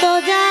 とじゃ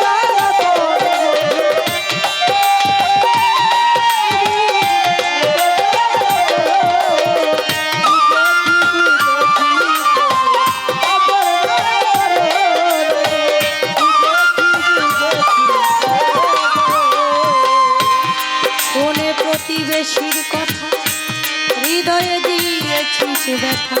হৃদয়ে দিয়েছিস ব্যথা।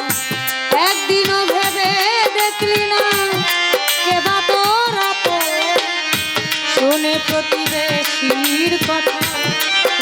একদিনও ভেবে দেখলি না কেবা তোর শুনে প্রতিবেশীর কথা,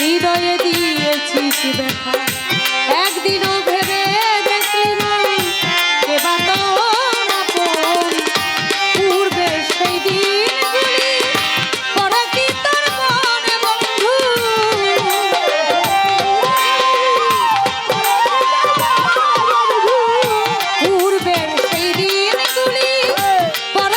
হৃদয়ে দিয়েছিস ব্যথা।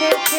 shit.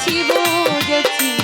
বুঝেছি বুঝেছি।